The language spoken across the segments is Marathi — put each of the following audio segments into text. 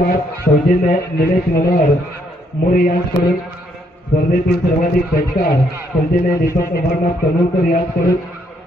सौजन्य निलेश मनोहर मोरे यांच्याकडून स्पर्धेतील सर्वाधिक षटकार सौजन्य दीपक अमरनाथ कनोलकर यांच्याकडून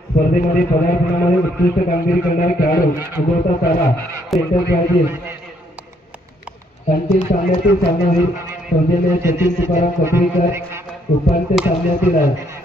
स्पर्धेमध्ये पदार्पणामध्ये उत्कृष्ट कामगिरी करणारे खेळाडू उगवता तारा एंटरप्राइजेस अंतिम सामन्यातील सामना होईल सौजन्य सचिन तुकाराम कपिलकर उपांत्य सामन्यातील आहे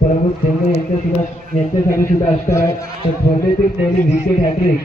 प्रमुख धोंडे यांच्या सुद्धा यांच्यासाठी सुद्धा असणार आहे तर स्पर्धेतील पहिली विकेट हॅट्रिक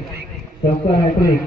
चौका हॅट्रिक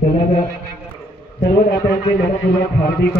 त्याला सर्व दात्यांचे मनपूर्वक हार्दिक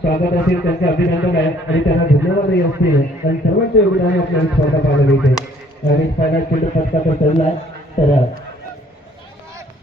स्वागत असेल त्यांचे अभिनंदन आहे आणि त्यांना धन्यवादही असतील. आणि सर्वांचे योगदान आपल्याला स्पर्धा पाहायला मिळते आणि फायनल चेंडू पथकाचा ठरला तर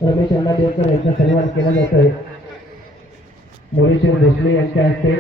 रमेश अण्णा देवकर यांचा सन्मान केला जात आहे मोरेश्वर भोसले यांच्या हस्ते.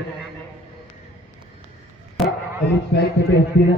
आणि स्ट्राईक कुठे असतील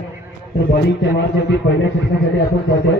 तर बॉलिंगच्या मार्गसाठी पहिल्या षटकासाठी आपण पाहतोय.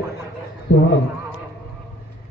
सोहम.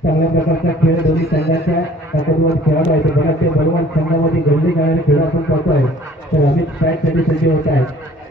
चांगल्या प्रकारचा खेळ दोन्ही संघाच्या ताकदवर खेळाडू आहे तर बऱ्याचशा बलवान संघामध्ये घडली जाणारे खेळ आपण पाहतोय. तर अमित स्ट्राईकसाठी सज्ज होत आहे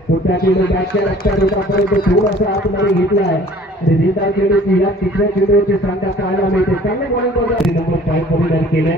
पुढच्या चेंडू बॅटच्या रस्त्यात होता परंतु थोडासा आतमध्ये घेतला आहे. आणि रिता चेंडूची या तिसऱ्या चेंडूची सांगा पाहायला मिळते. चांगले बॉलिंग नंबर फाईव्ह परिधान केलाय?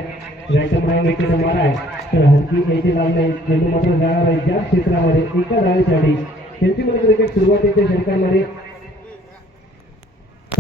राईटमरा विकेट मार आहे. तर हलकी याची लागले चेंडू मात्र जाणार आहे ज्या क्षेत्रामध्ये एका धावेसाठी त्यांची मध्ये क्रिकेट सुरुवातीच्या षटकांमध्ये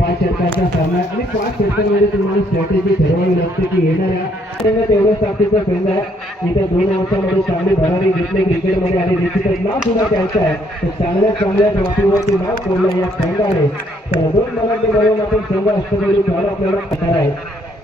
पाच षटकाचा सामना आणि पाच षटकांमध्ये तुम्हाला स्ट्रॅटेजी ठरवावी लागते की येणाऱ्या त्यांना तेवढा साथीचा संघ आहे. इथं दोन वर्षामध्ये चांगली भरारी घेतली क्रिकेटमध्ये आणि निश्चितच नाव सुद्धा त्यांचं आहे. तर चांगल्या चांगल्या ट्रॉफीवरती नाव कोरलं या संघाने तर दोन मराठी बरोबर आपण संघ अष्टपैलू खेळाडू आपल्याला पकार आहे.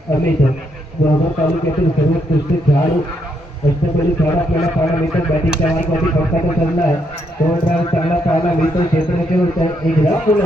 अमित जळगाव तालुक्यातील सर्वोत्कृष्ट खेळाडू अष्टपैलू खेळाडू आपल्याला पाहायला मिळतात. बॅटिंगच्या मार्गावरती फटकाचा सल्ला आहे. दोन ड्राईव्ह चांगला पाहायला मिळतो. क्षेत्ररक्षण होतं एक धाव पूर्ण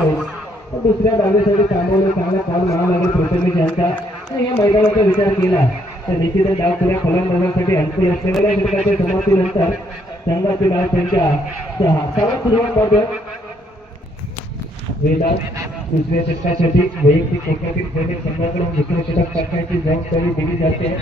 दुसऱ्या डावीसाठी थांबवलं चांगला काल म्हणावा प्रसंगी यांचा आणि या मैदानाचा विचार केला तर निश्चितच डाव पुऱ्या फलंदाजांसाठी अंतिम असलेल्या षटकाच्या समाप्तीनंतर संघाचे डाव त्यांच्या सहा. सहा सुरुवात करतो वेदांत दुसऱ्या षटकासाठी वैयक्तिक कोट्यातील प्रत्येक संघाकडून दुसरे षटक टाकण्याची जबाबदारी दिली जाते.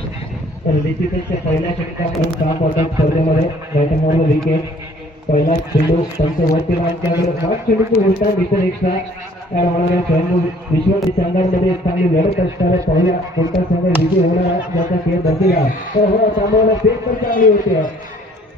तर निश्चितच पहिल्या षटकाकडून सहा पॉटात स्पर्धेमध्ये बॅटमॉल विकेट पहिला चेंडू पंचवर्ती मानच्याकडे पाच चेंडूची उलटा मित्र एकशा ऍड होणाऱ्या स्वयंभू विश्व संघामध्ये चांगली लढत असणाऱ्या पहिला कोणता संघ विजय होणार आहे ज्याचा खेळ बसला. तर हो थांबवला फेक पण चांगली होती.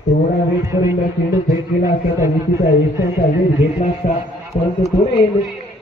थोडा वेट करून चेंडू फेक केला असता तर निश्चित यशांचा वेट घेतला असता. परंतु थोडे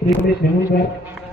रिप्लेस निघूनकर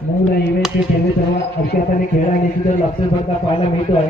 नऊला इव्हेंटचे ठेवे सर्व अडक्याताने खेळा निश्चितच लक्षभरता पाहायला मिळतोय.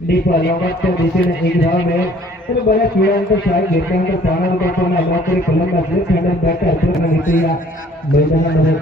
डीप लॉंगाच्या दिशेने एक धाव मिळेल. तर बऱ्याच वेळांचा शाळेत घेतल्यानंतर पाहणार होता आपण अमरापुरी फलंदाज लेफ्ट हँडर बॅटर आपल्याला घेते या मैदानामध्ये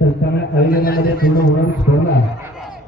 तर आयोजनामध्ये पूर्ण होणार ठरला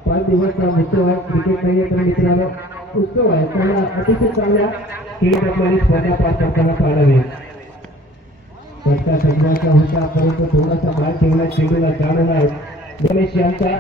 पाच दिवस उत्सव आहे क्रिकेट नाही तर मित्रांनो उत्सव आहे. त्याला अतिशय चांगल्या खेळ आपल्याला स्पर्धा पार करताना पाहायला मिळेल. फटका संघाचा होता परंतु थोडासा बाहेर ठेवला चेंडूला जाणार आहे गणेश यांचा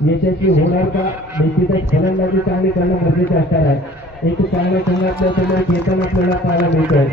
यशस्वी होणार का? निश्चितच फलंदाजी चांगली करणं गरजेचं असणार आहे. एक चांगल्या संघातल्या समोर घेताना आपल्याला पाहायला मिळतोय.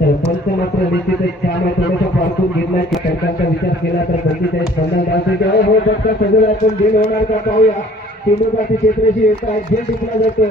तर पंच मात्र निश्चितच काम आहे. थोडंसं पारखून घेतला की सरकारचा विचार केला तर पंचेचाळीस पन्नास धावसाठी आहे हो बघता सगळं आपण डील होणार का पाहूया. चेंडूपाशी क्षेत्राशी येत आहे. जे टिकला जातो.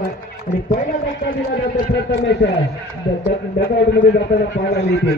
आणि पहिला धक्का दिला जातो प्रथम डकआउटमध्ये जाताना पाहायला मिळते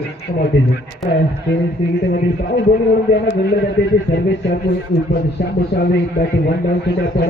टेनिस क्रिकेटमधील पाऊस दोन्ही म्हणून त्यांना घडलं जाते. ते Sarvesh Sham Shyam Save batting one down सुद्धा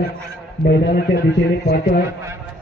मैदानाच्या दिशेने पाहतोय.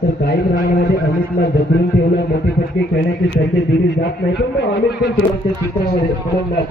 तर काही प्रमाणामध्ये अमितला जबरून ठेवलं मोठे फटके खेळण्याची संधी दिली जात नाही. पण अमित पण शेवटच्या चित्रामध्ये फलंदाज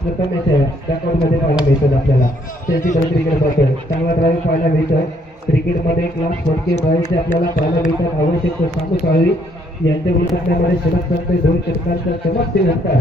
प्रथमेश डकाउटमध्ये पाहायला मिळतात आपल्याला. त्यांची दोन क्रिकेट पाहतोय चांगला ड्राईव्ह पाहायला मिळतं क्रिकेटमध्ये क्लास फटके बाहेरचे आपल्याला पाहायला मिळतात आवश्यक सांगू साळवी यांच्या विरोधामध्ये शरद संत दोन षटकांचा समाप्ती नंतर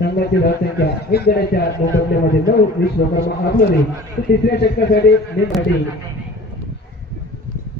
संघाची धावसंख्या एक गड्याच्या मोबदल्यामध्ये नऊ वीस लोकांना आगलोली तर तिसऱ्या षटकासाठी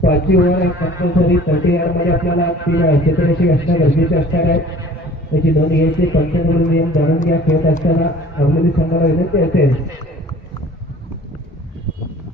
पाचवी ओव्हर कंपल्सरी थर्टी मध्ये आपल्याला तीन क्षेत्ररक्षक असणं गरजेचे असणार आहे त्याची नोंद घ्यायची पंचांकडून नियम जाणून घ्या. खेळत असताना अगलोली संघाला विनंती असेल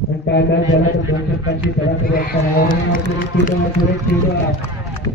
आणि काय मॅच झाला तर दोन षटकांची सरासरी असताना.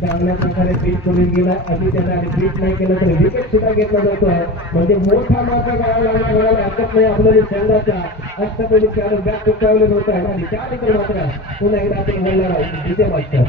चांगल्या प्रकारे बीट करून गेला. आणि त्याला आणि बीट नाही केलं तर विकेट सुद्धा घेतला जातो म्हणजे मोठा मार्ग गावाला लागला. हरकत नाही आपल्याला संघाचा अष्टपैलू खेळाडू बॅट चुकावले होत आहे आणि त्या ठिकाणी मात्र पुन्हा एकदा ते बोलणार आहे विजय मास्टर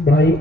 भाई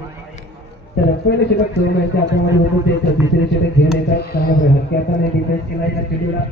तर पहिले षटक सोडवायचं आक्रमण होतो ते तर तिसरे षटक घेऊन येतात. चांगला हरक्याताने डिफेन्स केला या चेडूला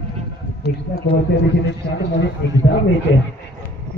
एक्स्ट्रा कव्हरच्या दिशेने शॉटमध्ये एकदा मिळते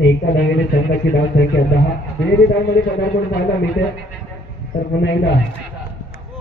एका डावीने संघाची डाव संख्या दहा. दुहेरी धावमध्ये म्हणजे पदार्पण पाहायला मिळते? तर पुन्हा एकदा.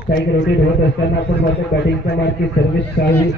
काही रोटेट होत असताना आपण पाहतो बॅटिंगचा मार्ग सर्विस काढली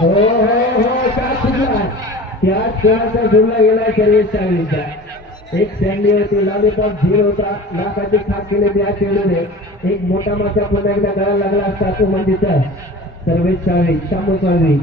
हो हो हो त्या सुटला त्या खेळाचा जोडला गेला सर्वेश चांगलीचा एक सँडी होती लॉलीपॉप झील होता. लाखाची खाक केले त्या चेडूने एक मोठा मासा पुन्हा एकदा गळा लागला असता तो म्हणजे मंदीचा सर्वेश साळवी शामू साळवी.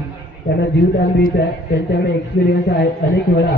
त्यांना जीवदान द्यायचं आहे त्यांच्याकडे एक्सपिरियन्स आहे. अनेक वेळा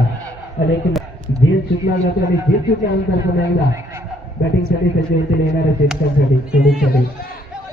अनेक झील सुटला जातो आणि झील सुटल्यानंतर पुन्हा एकदा बॅटिंगसाठी सज्ज होते येणाऱ्या शेतकऱ्यांसाठी चेडूसाठी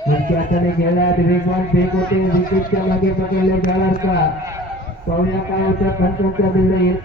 हाताने खेळात वेगवान फेक होते विकेटच्या मागे पकडले जाणार का। पाहूया काय होतं पंचांच्या बिल्डिंग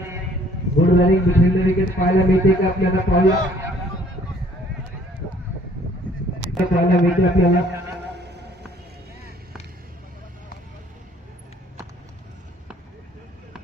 गुड रनिंग बिटवीन विकेट पाहायला मिळते का आपल्याला पाहूया पाहायला मिळते आपल्याला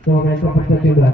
तो मॅचचा फक्त केंद्र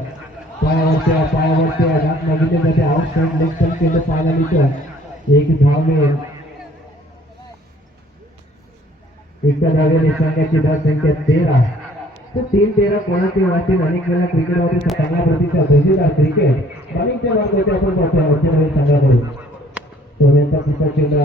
पायावरच्या पायावरच्या घात मागितले जाते आउट साईड लेग पण केंद्र पाहायला मिळतं एक धाव मिळेल एका धावेने संघाची धाव संख्या तेरा. तर तीन तेरा कोणाचे वाचतील अनेक वेळा क्रिकेटमध्ये चांगल्या प्रतीचा भेटीदार क्रिकेट. अनेकच्या मार्गाचे आपण पाहतो संघाकडून सोन्याचा चेंडू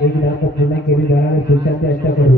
एक धाव पुन्हा केली जाणार सुशांत यांच्याकडून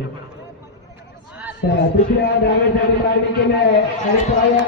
तर दुसऱ्या धावेसाठी मागणी केली आहे. आणि पाया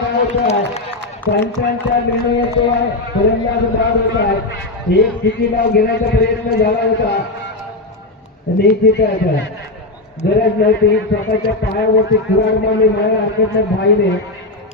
काय फलंदाज बाद होतात एक घेण्याचा प्रयत्न झाला होता? गरज नाही नव्हती स्वतःच्या पायावरती खुराड मारली मला हरकत भाईने.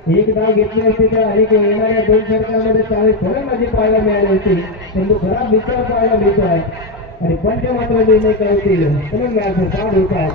एक डाव घेतली असती तर अनेक येणाऱ्या दोन षटकांमध्ये चांगली फलंदाजी पाहायला मिळाली होती. परंतु खराब विचार पाहायला मिळतो आहे आणि पंच मात्र निर्णय काय होतील? फलंदाज बाद होतात.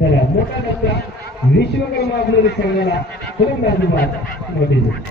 चला मोठा धक्का विश्वकर्मा आपल्याला संघाला फलंदाजी बाद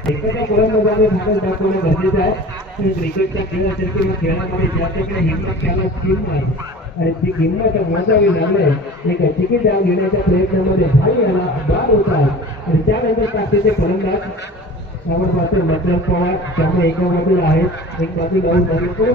एखाद्या फलंदाजाने भारत दाखवणं गरजेचं आहे. क्रिकेटच्या खेळ असेल किंवा खेळामध्ये ज्याच्याकडे हिंमत त्याला किंमत आणि ती किंमत मोजावी लागले एक तिकीट डाव घेण्याच्या प्रयत्नामध्ये भाई याला बाद होता. आणि त्यानंतर काचेचे फलंदाज त्यावर पाहतो मतलब पवार त्यामुळे एका बाजूला आहेत एक बाजू लावून बाजू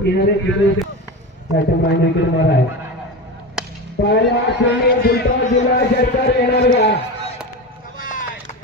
येणारे क्रिकेट त्याच्या माइंड विकेट मारा आहे. पहिला खेळ फुलटा जिल्हा सरकार येणार का?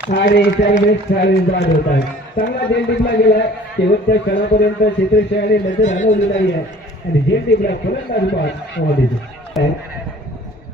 आणि त्यावेळेस चाळीस बाद होत आहे. चांगला झेंडीतला टिपला गेला शेवटच्या क्षणापर्यंत क्षेत्रशयाने नजर हलवली नाही आहे आणि झेल टिपला फलंदाज बादमध्ये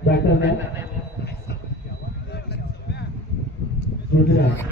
बॅटरमॅन गुजरात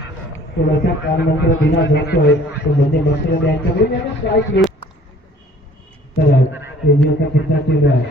थोडासा कालमंत्र दिला जातोय. तो म्हणजे मस्टर यांच्याकडे त्याने स्ट्राईक मिळतो चला इंडियाचा पुढचा चेंडू आहे.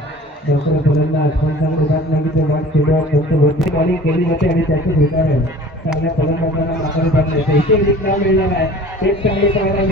डॉक्टर फलंदाज पंचांनी बात ते बाद केलं फक्त वरती बॉलिंग केली होती आणि त्याचे स्वीकार आहे. चांगल्या फलंदाजांना माघारी जात नाही इथे विक्रम मिळणार आहे. एक चांगली पाहायला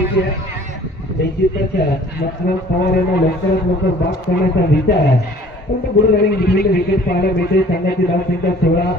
मिळते निश्चितच मतलब पवार यांना लवकरात लवकर बाद करण्याचा विचार आहे. परंतु गुड रनिंग विकेट विकेट पाहायला मिळते संघाची धाव संख्या सोळा.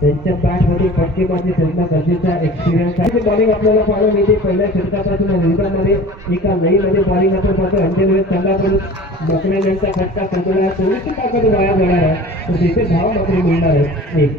त्यांच्या बॅटमध्ये फटकेबाजी संख्या गरजेचा एक्सपिरियन्स आहे. बॉलिंग आपल्याला पाहायला मिळते. पहिल्या षटकापासून विभागामध्ये एका नईमध्ये बॉलिंग आपण पाहतो. अंजन संघाकडून बकरे यांचा फटका संपला. आहे ताकद वाया जाणार आहे. तर तिथे धाव मात्र मिळणार आहे. एक.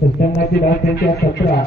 तर संघाची धाव संख्या सतरा.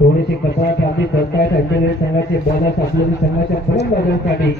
थोडीशी कसरत आम्ही करतायत अंजन संघाचे बॉलर्स आपल्या संघाच्या फलंदाजांसाठी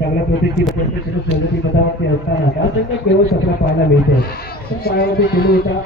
चांगल्या प्रतीची प्रगती पदावरती असताना हा संघ केवळ सतरा पाहायला मिळते पण पायावरती सुरू होता.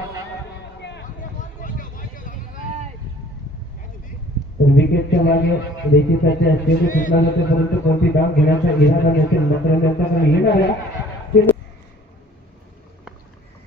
विकेटच्या मागे लेखिताच्या चेंडू सुटला जाते परंतु कोणती धाव घेण्याचा इरादा नसेल मात्र त्यांच्याकडे येणाऱ्या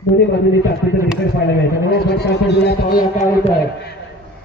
दोन्ही बाजूने ताकदीचा विकेट पाहायला मिळतात नव्या फटकाच्या काय होत आहे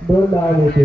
दोन धाव होते.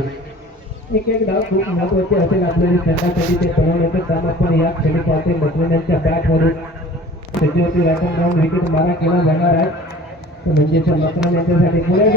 एक एक डाव खूप महत्त्वाचे असेल आपल्याला संघासाठी ते बनवण्याचं काम आपण या क्षणी पाहते. मकरंदांच्या बॅटवरून सजीवती राखून राहून विकेट मारा केला जाणार आहे. म्हणजे म्हणजेच यांच्यासाठी पुढे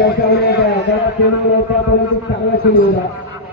होता परंतु चांगला चेंडू होता.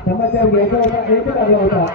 समाचार घ्यायचा होता एक लागला होता.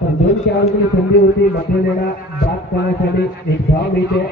पण दोन खेळाडूंची संधी होती. मकरंदांना बाद करण्यासाठी एक धाव मिळते.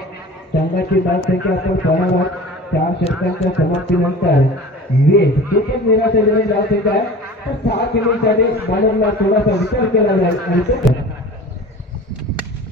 संघाची बाद संख्या आपण पाहणार आहोत. चार षटकांच्या समाप्तीनंतर. वेट खूपच निराशाजनक धाव संख्या आहे तर सहा किलोसाठी बॉलरला थोडासा विचार केला जाईल आणि तो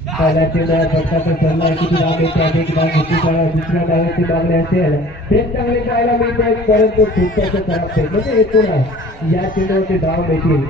पहिल्या चेंडूवर फटकाचा सल्ला किती धाव येते एक धाव किती करा दुसऱ्या डाव्याची मागणी असेल ते चांगले पाहायला मिळते परंतु खूपच खराब खेळ म्हणजे एकूण या चेंडूवरती धाव मिळतील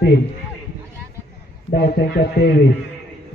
तीन धाव संख्या तेवीस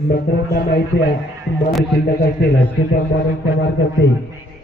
मंत्रांना माहिती आहे मन शिल्लक असतील हस्तीच्या मानवचा मार्ग असतील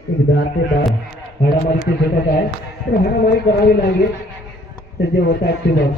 एक दहा ते दहा हाडामारीचे घटक आहे तर हाडामारी करावी लागेल. त्याचे होत आहेत शिल्लक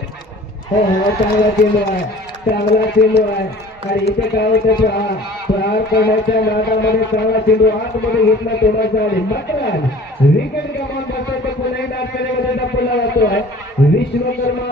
हो हो चांगला चेंडू आहे. चांगला चेंडू आहे. आणि इथे काय होतं प्रहार प्रहार करण्याच्या नादामध्ये चांगला चेंडू आतमध्ये घेतला तोडायचा आणि मात्र विकेट गमावून बसायचं पुन्हा एकदा अडचणीमध्ये डपला जातो आहे विश्वकर्मा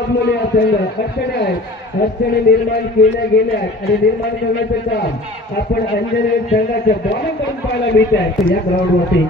आपले अडचणी आहेत अडचणी निर्माण केल्या गेल्या. आणि निर्माण करण्याचं काम आपण अंजली संघाच्या बॉलिंग करून पाहायला मिळत आहे या ग्राउंड वरती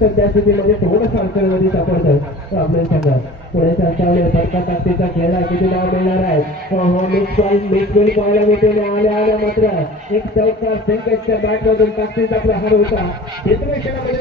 सध्या स्थितीमध्ये थोडंसं अडचणीमध्ये सापडतं आपल्याला सांगा. पुढे सरकारने ताकदीचा किती मिळणार आहे हो हो मिस मिस पाहायला मिळते आल्या आल्या मात्र. एक चौकार संकटच्या ताकदीचा प्रहार होता.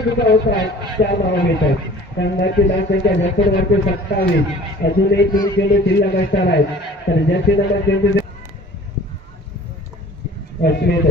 सुद्धा होत आहे चार मिळत आहेत. संघाची संख्या झटपटवरती सत्तावीस. अजूनही तीन शिल्लक असणार आहेत. तर जर्सी नंबर चेंडू अश्वित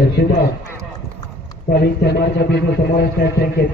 समावेश संख्येत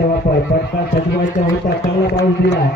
वापर. पटका सजवायचा होता. चांगला पाऊस दिला.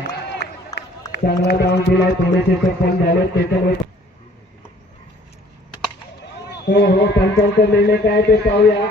चांगला बाउन्स दिला थोडेसे सफल झाले त्याच्यामुळे हो हो पंचांचा निर्णय काय ते पाहूया.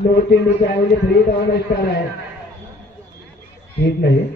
नो चेंडूच्या ऐवजी म्हणजे फ्री डाऊन असणार आहे. ठीक नाही.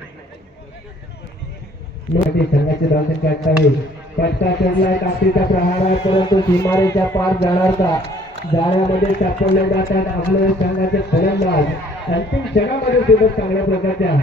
नो संघाची धावसंख्या अठ्ठावीस फटका चढलाय काठीचा प्रहार आहे परंतु सीमारेच्या पार जाणार का? जाण्यामध्ये सापडले जातात. आपल्या संघाचे फलंदाज. अंतिम क्षणामध्ये सुद्धा चांगल्या प्रकारच्या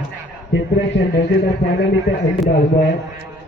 क्षेत्ररक्षण दर्जेदार पाहायला मिळते अंतिम अनुभव आहे.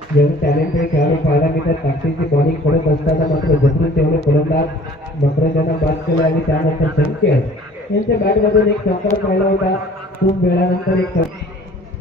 जेवढे टॅलेंटेड खेळाडू पाहायला मिळतात ताकदीची बॉलिंग करत असताना मात्र जबरून तेवढे फलंदाज मात्र त्यांना बाद केला आणि त्यानंतर संकेत. यांच्या बॅटमधून एक चौकार पाहिला होता. खूप वेळानंतर एक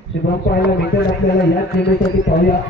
शुभम पाहायला मिळतात आपल्याला या चेंडूसाठी पाहूया.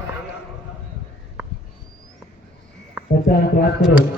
त्याचा त्रास करून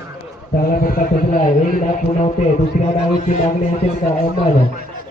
चांगला प्रकार कसला एक लाख पूर्ण होते. दुसऱ्या डावीची मागणी असेल का अहमद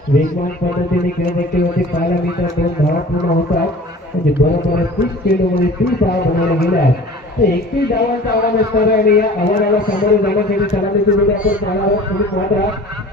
वेगवान पद्धतीने खेळपट्टी होते पाहायला मिळतात. दोन धावा पूर्ण होतात. म्हणजे बरोबर तीस चेंडूमध्ये तीस धावा बनवल्या गेल्या. आहेत तर एकतीस धावांचा आव्हान असणार आणि या आव्हानाला सामोरे जाण्यासाठी सलामीची जोडी आपण पाहणार आहोत. तुम्ही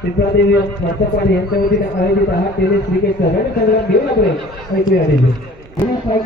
चित्रादेवी मत्स्यपाणी यांच्या वतीने आयोजित हा टेनिस क्रिकेटचा रणसंग्राम घेऊ लागले ऐकूया देखील पुन्हा साईड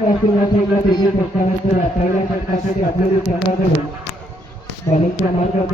पहिल्या षटकासाठी आपल्याला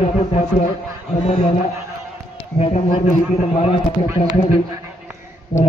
आपण पाहतोय. अमोल याला बॅटामध्ये विकेट मारा षटकासाठी तर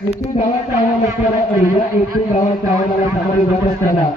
एकतीस आव्हान असताना आणि या एकतीस आव्हानाला सामोरे जात असताना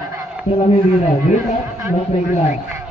त्याला मी विरा वेगात मात्र गेला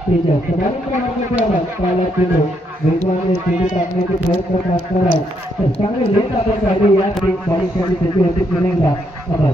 तेजस तर बॉलिंगच्या मार्गावरती आपण पाहिला चेंडू चेंडू टाकण्याचे प्रयत्न करत असताना तर चांगले लेट आपण पाहिले या बॉलिंगसाठी त्याची होती पुण्याला आपण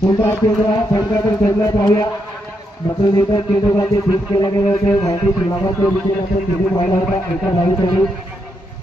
पुन्हा चेंद्रा फटकातून चढला पाहूया मात्र नेता चेंडूमध्ये फिट केला गेला होता माहिती श्रीमाबाच्या दिशेने आपण चेंडू पाहिला होता एका धावीसाठी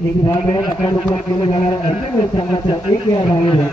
एक दहा वेळा नकारात्मक केलं जाणार अंतिम वेळेस संघाचा एक या धावेने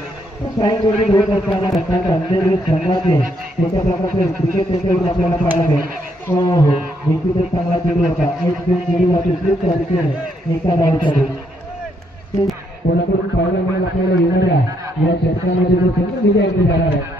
काही गोष्टी होत असताना घटनाचा अंतिम वेळेस संघाचे एका प्रकारचे क्रिकेट त्याच्यावर आपल्याला पाहायला मिळेल हो हो निश्चितच चांगला चेंडू होता एक दोन चेंडू वाटते स्लिपच्या दिशेने एका धावेसाठी कोणाकडून पाहायला मिळेल आपल्याला येणाऱ्या या षटकामध्ये जो संघ विजय जाणार आहे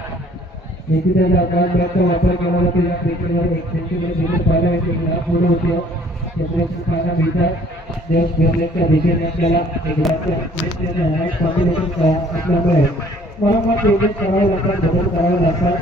निश्चितच आपण वापर केला जातो या क्रिकेटवर एक सेंटीमीटर पुढे होतो. मिळतात दिशेने आपल्याला एक असल्यामुळे वारंवार चेंजेस करावे लागतात बदल करावे लागतात.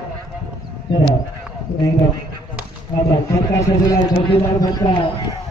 सरकार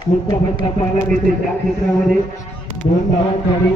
मुक्त पाहायला मिळते त्या क्षेत्रामध्ये. दोन गावांसाठी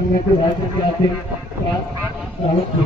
संघाची राजकीय असेल चालक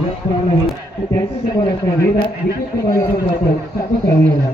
समोर असणार विकेट तुम्हाला वापर टाकून करावी लागणार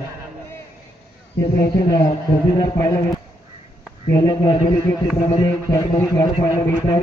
क्षेत्राच्या दर्जेदार पाहायला आधुनिक क्षेत्रामध्ये पाहायला मिळतात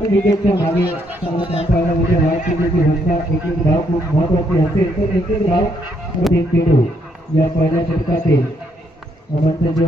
विकेटच्या मागे काम पाहायला मिळते. एक एक धाव खूप महत्वाची असेल तर एक एक धाव एक चेंडू या पहिल्या षटकातील अमंत जे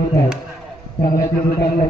आहेत चांगला चेंडू टाकला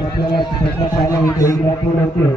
आपल्याला षटका पाहायला मिळते एक होते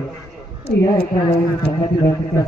या एका धावेने संघाची धावसंख्या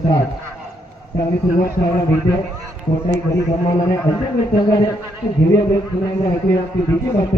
चांगली सुरुवात मिळते कोणताही घरी गमावला नाही संघाने घेऊया ब्रेक पुन्हा एकदा ऐकूया की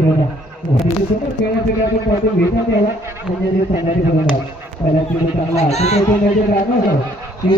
होता खेळण्यासाठी आपण त्याला म्हणजे संघाचे पहिला चांगला तिथे तो म्हणजे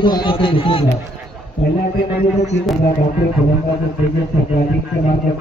आता तो पहिल्या डॉक्टर फलंदाज तेजस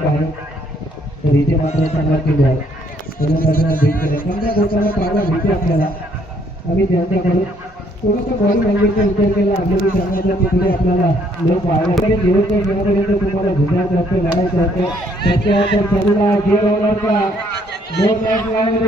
आहे तर इथे मात्र चांगला चेंडू आहे. फलंदाजांना भेट केला समजा लोकांना चांगला भेटते आपल्याला? आम्ही त्यांच्याकडून थोडंसं बॉडी लँग्वेजचा विचार केला? आपल्याला सांगायचा की पुढे आपल्याला लोक आहे तरी दिवसभर तुम्हाला झुजायचं असतं लढायचं असतं त्याच्यानंतर चला जे होणार का? दोन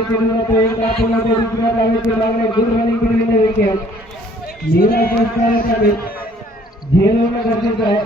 केलेला तो एक तो दुसऱ्या लागले गुड रनिंग केलेले विकेट निराश असणाऱ्या झेल होणं गरजेचं आहे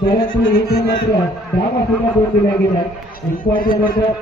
परंतु इथे मात्र धावा सुद्धा दोन दिल्या गेल्या इम्पॉर्टंट होतं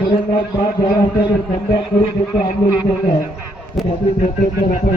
फलंदाज बाद झाला असता तर कमबॅक करू शकतो आंबोली त्यातून प्रत्येक आपण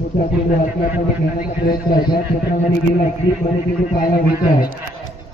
तो त्या आपल्याकडे प्रयत्न ज्या क्षेत्रामध्ये गेला मध्ये पाहायला मिळत आहे.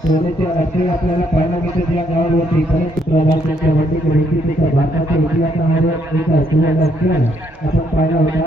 सोन्याचे अडथळे आपल्याला पाहायला मिळतात या गावावरती. परंतु प्रवासाच्या वडील व्यक्तीचा भारताच्या इतिहासामध्ये एक सुवर्ण क्षण आपण पाहिला होता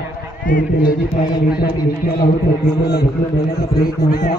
पाहायला मिळतात. होतं. देण्याचा प्रयत्न होता.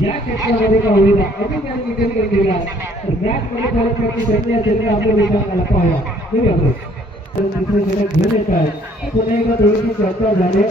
या क्षेत्रामध्ये का होईना अजून त्यांनी विकेट घेतलेला तर मॅच मध्ये फरक पडते त्यांनी आपल्या विभागाला पाहूया घेऊन येत आहे पुन्हा एकदा चर्चा झाली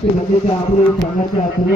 की म्हणजे संघाच्या सर्व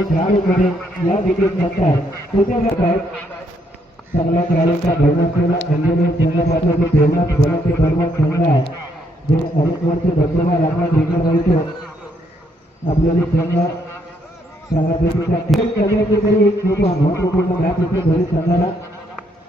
या विकेट करतात त्याच्या प्रकार चांगला खेळाडूंचा भरण असलेला अंजली संघ मात्र तो फेमस ते बरोबर संघ आहे जे अनेक वर्ष धबधबा लागला क्रिकेट राहतो आपल्याला संघ संघापैकीचा खेळ करण्याची तरी खूप महत्त्वपूर्ण मॅच होते घरी संघाला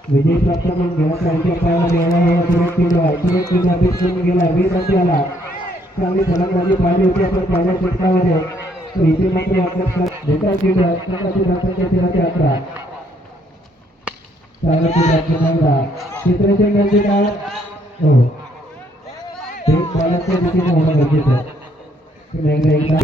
विजय प्राप्त करून घेण्याचा पाहायला मिळाला करून गेला. वीर आला. चांगली फलंदाजी पाहिली होती. आपण पहिल्या षटकामध्ये. इथे मात्र अकरा. चांगला म्हणजे काय? हो. ते बॉलाच्या रीतीने होणं गरजेचं आहे. एकदा एकदा एकदा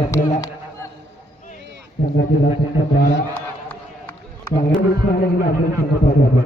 आपल्याला. संघाची राष्ट्राच्या बारा चांगल्या दिवस पाहायला गेला आपल्याला संघ पाहतो आपण.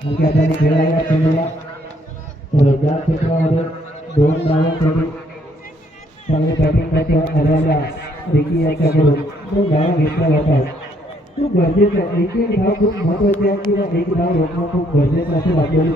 आणखी आता खेळायला चेंडूला तर क्षेत्रामध्ये दोन चांगले बॅटिंग मॅच आलेल्या रिकी दोन धावा घेतल्या जातात खूप गरजेचं आहे. एक एक धाव खूप महत्त्वाचे आहे किंवा एक धाव रोखणं खूप गरजेचं असं वाटलेलं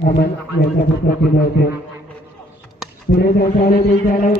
आपण यांच्या पुस्तक केलं होतं पुढे जाऊन चांगला चालला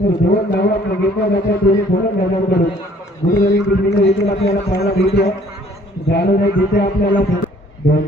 दोन धावा जातात दोन्ही थोडं गुरुवारी आपल्याला पाहायला जाणून आपल्याला दोन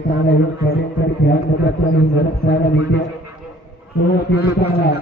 तो चांगला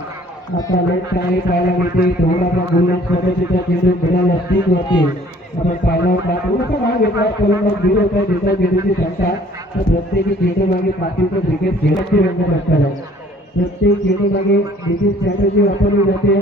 आता लेट चांगली पाहायला मिळते थोडासा गुल्लेज स्वतःच्या चेंडू मिळाला स्टिक वरती. आपण पाहिला होता थोडासा भाग घेतला फलंदाज झिरो होता देता चेंडूची क्षमता तर प्रत्येकी चेंडू मागे पाठीचं क्रिकेट खेळाची रंगत असतात प्रत्येक चेंडू मागे याची स्ट्रॅटजी वापरली जाते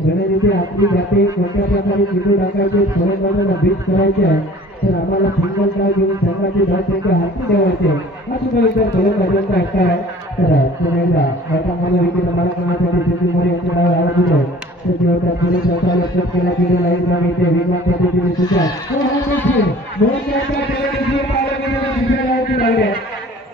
रणनीती आखली जाते कोणत्या प्रकारे चेंडू टाकायचे फलंदाजाला बीट करायचे आहे तर आम्हाला सिंगल डाव घेऊन संघाची धाव त्यांच्या हाती ठेवायचे हा सुद्धा विचार फलंदाजांचा हक्क आहे तर पुण्याला गटामध्ये विकेट मारा करण्यासाठी सिंधू मोरे यांचे डाव आवाज दिले तर जेव्हा त्या पुढे स्वतः लक्षात केला गेले नाही नाव येते वेगळ्या पद्धतीने सुद्धा हो, हो, देखील. दोन चारच्या खेळाडूंची पाहायला गेलेल्या दुसऱ्या डावाची लागल्या.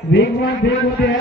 वेगवान वेग होते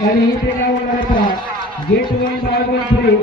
आणि इथे काय होणार पहा get one by one three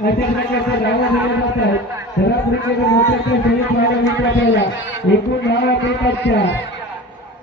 अशा प्रकारच्या धावा दिल्या जातात खराब क्रिकेट मोठ्याच्या श्रेणीत पाहायला मिळत आपल्याला एकूण धावा बेताच्या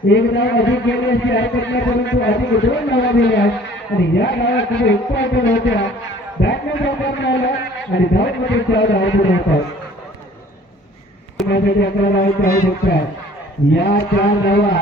एक धाव अधिक गेली असती हरकत नाही परंतु अधिक दोन धावा आणि या होत्या. आणि धावमध्ये चार धावा दिल्या होतात अकरा आवश्यकता आहे या चार धावा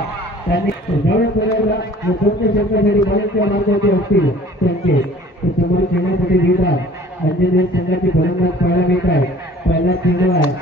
त्यांनी जवळ करायला व कोणत्या क्षेत्रासाठी मार्गाचे असतील. त्यांचे. ते समोर खेळण्यासाठी लिहितात अंजनेर संघाची फलंदाज पाहायला मिळत आहे पहिला चेंडू आहे.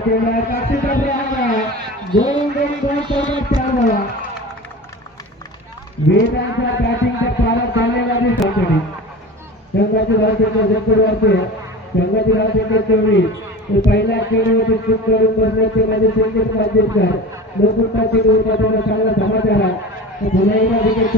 चेंडू आहे काशीचा दोन दोन दोन चौकात चार धावा बॅटिंगचा पारा चाललेला दिसतो संघाची धाव क्षेत्र जपूर वाचते संघाची धाव क्षेत्र चोवीस पहिल्या चेंडूवरती चूक करून माझे संकेत चांगला समाचार आहे. तर पुन्हा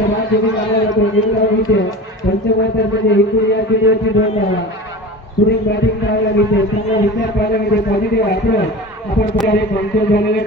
बाद घेऊन एकूण या दोन धावा पुढील बॅटिंग चांगला विचार पाहायला पॉझिटिव्ह आपण पुढे पंक्चर झालेले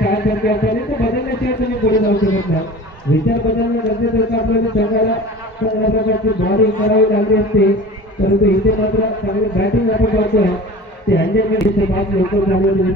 ते बदलण्याशिवाय तुम्ही पुढे जाऊ शकत नाही. विचार बदलणं गरजेचं आपल्याला. संघाला चांगल्या प्रकारची बॉलिंग करावी लागली असते. परंतु इथे मात्र चांगली बॅटिंग आपण पाहतोय ते अंजनमध्ये पाच लवकर झाले तुम्ही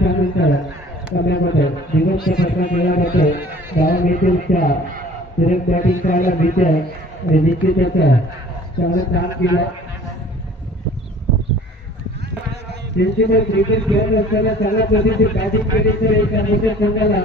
दिवसच्या गावा मिळतील त्या सिलेक्ट बॅटिंग करायला भीती आहे निश्चितच चांगलं काम केलं. त्यांच्यामुळे क्रिकेट खेळत असताना चांगल्या बॅटिंग केली तर संघाला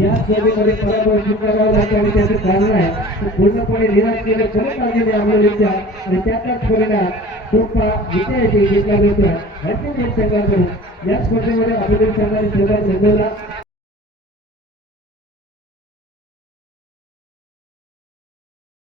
या स्पर्धेमध्ये पराभव स्वीकारावा लागतो आणि त्याचं कारण आहे पूर्णपणे निराश केलं खरं काळजी आंबोलीच्या आणि त्याचाच परिणाम खूप विजयाची घेतला जातो. हॅपी संघाकडून या स्पर्धेमध्ये संघाने नोंदवला.